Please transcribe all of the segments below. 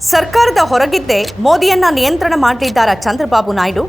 ಸರ್ಕಾರದ ಹೊರಗಿದ್ದೇ ಮೋದಿಯನ್ನ ನಿಯಂತ್ರಣ ಮಾಡಲಿದ್ದಾರ ಚಂದ್ರಬಾಬು ನಾಯ್ಡು?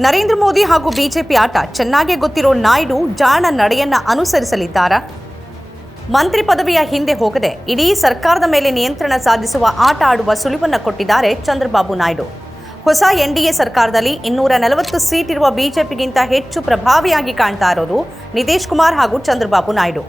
ನರೇಂದ್ರ ಮೋದಿ ಹಾಗೂ ಬಿಜೆಪಿ ಆಟ ಚೆನ್ನಾಗೇ ಗೊತ್ತಿರೋ ನಾಯ್ಡು ಜಾಣ ನಡೆಯನ್ನ ಅನುಸರಿಸಲಿದ್ದಾರ? ಮಂತ್ರಿ ಪದವಿಯ ಹಿಂದೆ ಹೋಗದೆ ಇಡೀ ಸರ್ಕಾರದ ಮೇಲೆ ನಿಯಂತ್ರಣ ಸಾಧಿಸುವ ಆಟ ಆಡುವ ಸುಳಿವನ್ನ ಕೊಟ್ಟಿದ್ದಾರೆ ಚಂದ್ರಬಾಬು ನಾಯ್ಡು. ಹೊಸ ಎನ್ಡಿಎ ಸರ್ಕಾರದಲ್ಲಿ ಇನ್ನೂರ ನಲವತ್ತು ಸೀಟ್ ಇರುವ ಬಿಜೆಪಿಗಿಂತ ಹೆಚ್ಚು ಪ್ರಭಾವಿಯಾಗಿ ಕಾಣ್ತಾ ಇರೋದು ನಿತೀಶ್ ಕುಮಾರ್ ಹಾಗೂ ಚಂದ್ರಬಾಬು ನಾಯ್ಡು.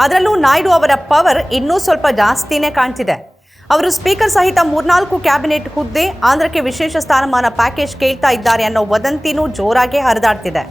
ಅದರಲ್ಲೂ ನಾಯ್ಡು ಅವರ ಪವರ್ ಇನ್ನೂ ಸ್ವಲ್ಪ ಜಾಸ್ತಿನೇ ಕಾಣ್ತಿದೆ. ಅವರು ಸ್ಪೀಕರ್ ಸಹಿತ ಮೂರ್ನಾಲ್ಕು ಕ್ಯಾಬಿನೆಟ್ ಹುದ್ದೆ, ಆಂಧ್ರಕ್ಕೆ ವಿಶೇಷ ಸ್ಥಾನಮಾನ ಪ್ಯಾಕೇಜ್ ಕೇಳ್ತಾ ಇದ್ದಾರೆ ಅನ್ನೋ ವದಂತಿನೂ ಜೋರಾಗಿ ಹರಿದಾಡ್ತಿದೆ.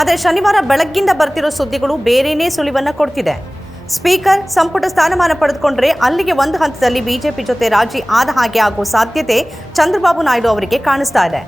ಆದರೆ ಶನಿವಾರ ಬೆಳಗ್ಗಿಂದ ಬರ್ತಿರೋ ಸುದ್ದಿಗಳು ಬೇರೆನೇ ಸುಳಿವನ್ನ ಕೊಡ್ತಿದೆ. ಸ್ಪೀಕರ್ ಸಂಪುಟ ಸ್ಥಾನಮಾನ ಪಡೆದುಕೊಂಡ್ರೆ ಅಲ್ಲಿಗೆ ಒಂದು ಹಂತದಲ್ಲಿ ಬಿಜೆಪಿ ಜೊತೆ ರಾಜಿ ಆದ ಹಾಗೆ ಆಗೋ ಸಾಧ್ಯತೆ ಚಂದ್ರಬಾಬು ನಾಯ್ಡು ಅವರಿಗೆ ಕಾಣಿಸ್ತಾ ಇದೆ.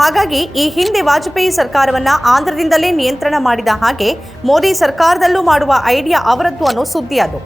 ಹಾಗಾಗಿ ಈ ಹಿಂದೆ ವಾಜಪೇಯಿ ಸರ್ಕಾರವನ್ನ ಆಂಧ್ರದಿಂದಲೇ ನಿಯಂತ್ರಣ ಮಾಡಿದ ಹಾಗೆ ಮೋದಿ ಸರ್ಕಾರದಲ್ಲೂ ಮಾಡುವ ಐಡಿಯಾ ಅವರದ್ದು ಅನ್ನೋ ಸುದ್ದಿ ಅದು.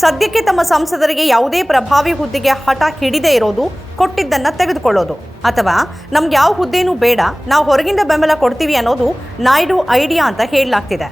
ಸದ್ಯಕ್ಕೆ ತಮ್ಮ ಸಂಸದರಿಗೆ ಯಾವುದೇ ಪ್ರಭಾವಿ ಹುದ್ದೆಗೆ ಹಠ ಹಿಡಿದೇ ಇರೋದು, ಕೊಟ್ಟಿದ್ದನ್ನು ತೆಗೆದುಕೊಳ್ಳೋದು. ಅಥವಾ ನಮ್ಗೆ ಯಾವ ಹುದ್ದೆನೂ ಬೇಡ, ನಾವು ಹೊರಗಿಂದ ಬೆಂಬಲ ಕೊಡ್ತೀವಿ ಅನ್ನೋದು ನಾಯ್ಡು ಐಡಿಯಾ ಅಂತ ಹೇಳಲಾಗ್ತಿದೆ.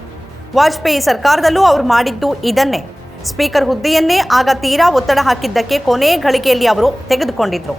ವಾಜಪೇಯಿ ಸರ್ಕಾರದಲ್ಲೂ ಅವ್ರು ಮಾಡಿದ್ದು ಇದನ್ನೇ. ಸ್ಪೀಕರ್ ಹುದ್ದೆಯನ್ನೇ ಆಗ ತೀರಾ ಒತ್ತಡ ಹಾಕಿದ್ದಕ್ಕೆ ಕೊನೆ ಗಳಿಕೆಯಲ್ಲಿ ಅವರು ತೆಗೆದುಕೊಂಡಿದ್ರು.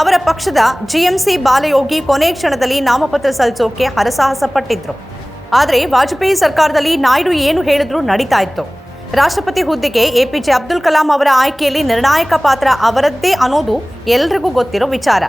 ಅವರ ಪಕ್ಷದ ಜಿಎಂಸಿ ಬಾಲಯೋಗಿ ಕೊನೆ ಕ್ಷಣದಲ್ಲಿ ನಾಮಪತ್ರ ಸಲ್ಲಿಸೋಕೆ ಹರಸಾಹಸ ಪಟ್ಟಿದ್ರು ಆದರೆ ವಾಜಪೇಯಿ ಸರ್ಕಾರದಲ್ಲಿ ನಾಯ್ಡು ಏನು ಹೇಳಿದ್ರು ನಡೀತಾ ಇತ್ತು. ರಾಷ್ಟ್ರಪತಿ ಹುದ್ದೆಗೆ ಎಪಿಜೆ ಅಬ್ದುಲ್ ಕಲಾಂ ಅವರ ಆಯ್ಕೆಯಲ್ಲಿ ನಿರ್ಣಾಯಕ ಪಾತ್ರ ಅವರದ್ದೇ ಅನ್ನೋದು ಎಲ್ರಿಗೂ ಗೊತ್ತಿರೋ ವಿಚಾರ.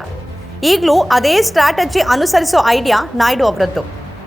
ಈಗಲೂ ಅದೇ ಸ್ಟ್ರಾಟಜಿ ಅನುಸರಿಸೋ ಐಡಿಯಾ ನಾಯ್ಡು ಅವರದ್ದು.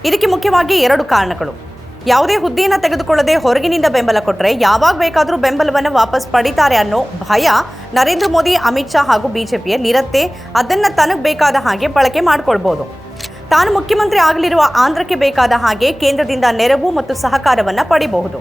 ಇದಕ್ಕೆ ಮುಖ್ಯವಾಗಿ ಎರಡು ಕಾರಣಗಳು. ಯಾವುದೇ ಹುದ್ದೆಯನ್ನು ತೆಗೆದುಕೊಳ್ಳದೆ ಹೊರಗಿನಿಂದ ಬೆಂಬಲ ಕೊಟ್ಟರೆ ಯಾವಾಗ ಬೇಕಾದರೂ ಬೆಂಬಲವನ್ನು ವಾಪಸ್ ಪಡಿತಾರೆ ಅನ್ನೋ ಭಯ ನರೇಂದ್ರ ಮೋದಿ, ಅಮಿತ್ ಶಾ ಹಾಗೂ ಬಿಜೆಪಿಯಲ್ಲಿರತ್ತೆ ಅದನ್ನು ತನಗೆ ಬೇಕಾದ ಹಾಗೆ ಬಳಕೆ ಮಾಡಿಕೊಳ್ಬೋದು. ತಾನು ಮುಖ್ಯಮಂತ್ರಿ ಆಗಲಿರುವ ಆಂಧ್ರಕ್ಕೆ ಬೇಕಾದ ಹಾಗೆ ಕೇಂದ್ರದಿಂದ ನೆರವು ಮತ್ತು ಸಹಕಾರವನ್ನು ಪಡಿಬಹುದು.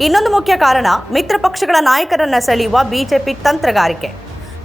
ಇನ್ನೊಂದು ಮುಖ್ಯ ಕಾರಣ, ಮಿತ್ರ ಪಕ್ಷಗಳ ನಾಯಕರನ್ನ ಸೆಳೆಯುವ ಬಿಜೆಪಿ ತಂತ್ರಗಾರಿಕೆ.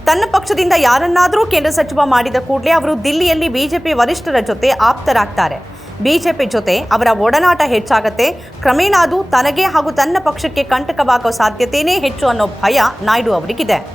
ತನ್ನ ಪಕ್ಷದಿಂದ ಯಾರನ್ನಾದರೂ ಕೇಂದ್ರ ಸಚಿವ ಮಾಡಿದ ಕೂಡಲೇ ಅವರು ದಿಲ್ಲಿಯಲ್ಲಿ ಬಿಜೆಪಿ ವರಿಷ್ಠರ ಜೊತೆ ಆಪ್ತರಾಗ್ತಾರೆ. ಬಿಜೆಪಿ ಜೊತೆ ಅವರ ಒಡನಾಟ ಹೆಚ್ಚಾಗತ್ತೆ. ಕ್ರಮೇಣ ಅದು ತನಗೆ ಹಾಗೂ ತನ್ನ ಪಕ್ಷಕ್ಕೆ ಕಂಟಕವಾಗೋ ಸಾಧ್ಯತೆಯೇ ಹೆಚ್ಚು ಅನ್ನೋ ಭಯ ನಾಯ್ಡು ಅವರಿಗಿದೆ.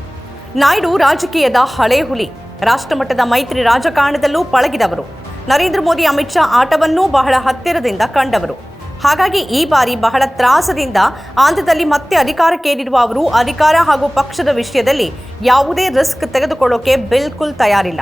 ನಾಯ್ಡು ರಾಜಕೀಯದ ಹಳೆ ಹುಲಿ. ರಾಷ್ಟ್ರಮಟ್ಟದ ಮೈತ್ರಿ ರಾಜಕಾರಣದಲ್ಲೂ ಪಳಗಿದವರು. ನರೇಂದ್ರ ಮೋದಿ, ಅಮಿತ್ ಶಾ ಆಟವನ್ನೂ ಬಹಳ ಹತ್ತಿರದಿಂದ ಕಂಡವರು. ಹಾಗಾಗಿ ಈ ಬಾರಿ ಬಹಳ ತ್ರಾಸದಿಂದ ಆಂಧ್ರದಲ್ಲಿ ಮತ್ತೆ ಅಧಿಕಾರಕ್ಕೇರಿರುವ ಅವರು ಅಧಿಕಾರ ಹಾಗೂ ಪಕ್ಷದ ವಿಷಯದಲ್ಲಿ ಯಾವುದೇ ರಿಸ್ಕ್ ತೆಗೆದುಕೊಳ್ಳೋಕೆ ಬಿಲ್ಕುಲ್ ತಯಾರಿಲ್ಲ.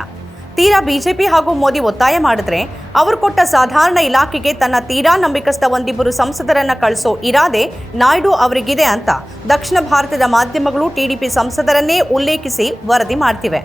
ತೀರಾ ಬಿಜೆಪಿ ಹಾಗೂ ಮೋದಿ ಒತ್ತಾಯ ಮಾಡಿದ್ರೆ ಅವರು ಕೊಟ್ಟ ಸಾಧಾರಣ ಇಲಾಖೆಗೆ ತನ್ನ ತೀರಾ ನಂಬಿಕಸ್ಥ ಒಂದಿಬ್ಬರು ಸಂಸದರನ್ನ ಕಳಿಸೋ ಇರಾದೆ ನಾಯ್ಡು ಅವರಿಗಿದೆ ಅಂತ ದಕ್ಷಿಣ ಭಾರತದ ಮಾಧ್ಯಮಗಳು ಟಿಡಿಪಿ ಸಂಸದರನ್ನೇ ಉಲ್ಲೇಖಿಸಿ ವರದಿ ಮಾಡ್ತಿವೆ.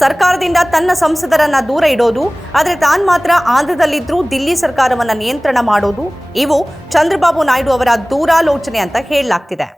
ಸರ್ಕಾರದಿಂದ ತನ್ನ ಸಂಸದರನ್ನ ದೂರ ಇಡೋದು, ಆದರೆ ತಾನು ಮಾತ್ರ ಆಂಧ್ರದಲ್ಲಿದ್ದರೂ ದಿಲ್ಲಿ ಸರ್ಕಾರವನ್ನ ನಿಯಂತ್ರಣ ಮಾಡೋದು, ಇವು ಚಂದ್ರಬಾಬು ನಾಯ್ಡು ಅವರ ದೂರಾಲೋಚನೆ ಅಂತ ಹೇಳಲಾಗ್ತಿದೆ.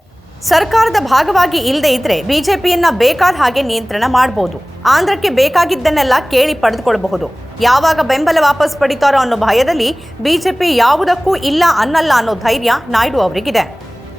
ಸರ್ಕಾರದ ಭಾಗವಾಗಿ ಇಲ್ಲದೆ ಇದ್ರೆ ಬಿಜೆಪಿಯನ್ನ ಬೇಕಾದ ಹಾಗೆ ನಿಯಂತ್ರಣ ಮಾಡಬಹುದು ಆಂಧ್ರಕ್ಕೆ ಬೇಕಾಗಿದ್ದನ್ನೆಲ್ಲ ಕೇಳಿ ಪಡೆದುಕೊಳ್ಳಬಹುದು ಯಾವಾಗ ಬೆಂಬಲ ವಾಪಸ್ ಪಡಿತಾರೋ ಅನ್ನೋ ಭಯದಲ್ಲಿ ಬಿಜೆಪಿ ಯಾವುದಕ್ಕೂ ಇಲ್ಲ ಅನ್ನಲ್ಲ ಅನ್ನೋ ಧೈರ್ಯ ನಾಯ್ಡು ಅವರಿಗಿದೆ.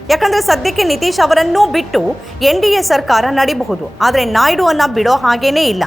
ಯಾಕಂದ್ರೆ ಸದ್ಯಕ್ಕೆ ನಿತೀಶ್ ಅವರನ್ನೂ ಬಿಟ್ಟು ಎನ್ ಡಿ ಎ ಸರ್ಕಾರ ನಡೀಬಹುದು. ಆದರೆ ನಾಯ್ಡು ಅನ್ನ ಬಿಡೋ ಹಾಗೇನೇ ಇಲ್ಲ.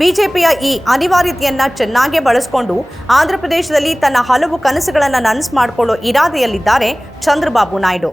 ಬಿಜೆಪಿಯ ಈ ಅನಿವಾರ್ಯತೆಯನ್ನು ಚೆನ್ನಾಗೇ ಬಳಸಿಕೊಂಡು ಆಂಧ್ರ ಪ್ರದೇಶದಲ್ಲಿ ತನ್ನ ಹಲವು ಕನಸುಗಳನ್ನು ನನಸು ಮಾಡಿಕೊಳ್ಳೋ ಇರಾದೆಯಲ್ಲಿದ್ದಾರೆ ಚಂದ್ರಬಾಬು ನಾಯ್ಡು.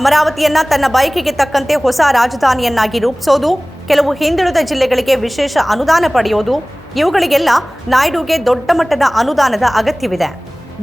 ಅಮರಾವತಿಯನ್ನ ತನ್ನ ಬಯಕೆಗೆ ತಕ್ಕಂತೆ ಹೊಸ ರಾಜಧಾನಿಯನ್ನಾಗಿ ರೂಪಿಸೋದು, ಕೆಲವು ಹಿಂದುಳಿದ ಜಿಲ್ಲೆಗಳಿಗೆ ವಿಶೇಷ ಅನುದಾನ ಪಡೆಯೋದು, ಇವುಗಳಿಗೆಲ್ಲ ನಾಯ್ಡುಗೆ ದೊಡ್ಡ ಮಟ್ಟದ ಅನುದಾನದ ಅಗತ್ಯವಿದೆ.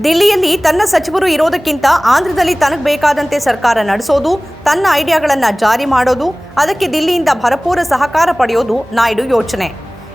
ದಿಲ್ಲಿಯಲ್ಲಿ ತನ್ನ ಸಚಿವರು ಇರೋದಕ್ಕಿಂತ ಆಂಧ್ರದಲ್ಲಿ ತನಗೆ ಬೇಕಾದಂತೆ ಸರ್ಕಾರ ನಡೆಸೋದು, ತನ್ನ ಐಡಿಯಾಗಳನ್ನು ಜಾರಿ ಮಾಡೋದು, ಅದಕ್ಕೆ ದಿಲ್ಲಿಯಿಂದ ಭರಪೂರ ಸಹಕಾರ ಪಡೆಯೋದು ನಾಯ್ಡು ಯೋಚನೆ.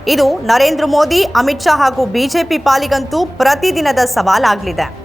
ಇದು ನರೇಂದ್ರ ಮೋದಿ, ಅಮಿತ್ ಶಾ ಹಾಗೂ ಬಿಜೆಪಿ ಪಾಲಿಗಂತೂ ಪ್ರತಿದಿನದ ಸವಾಲಾಗಲಿದೆ.